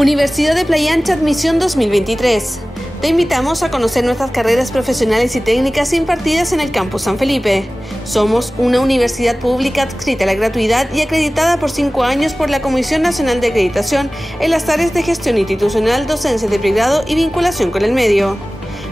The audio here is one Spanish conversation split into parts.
Universidad de Playa Ancha Admisión 2023. Te invitamos a conocer nuestras carreras profesionales y técnicas impartidas en el campus San Felipe. Somos una universidad pública adscrita a la gratuidad y acreditada por cinco años por la Comisión Nacional de Acreditación en las áreas de gestión institucional, docencia de pregrado y vinculación con el medio.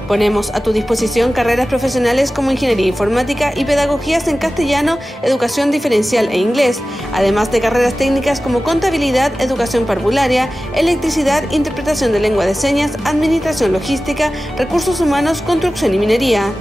Ponemos a tu disposición carreras profesionales como ingeniería informática y pedagogías en castellano, educación diferencial e inglés, además de carreras técnicas como contabilidad, educación parvularia, electricidad, interpretación de lengua de señas, administración logística, recursos humanos, construcción y minería.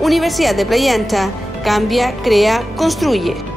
Universidad de Playa Ancha. Cambia, crea, construye.